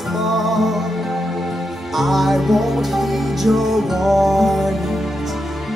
fall I. I won't heed your warnings.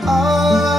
Oh.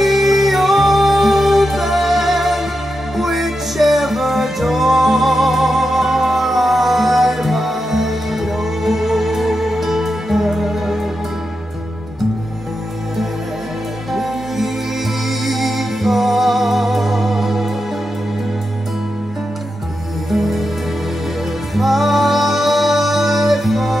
my father.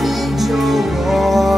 feet your wall.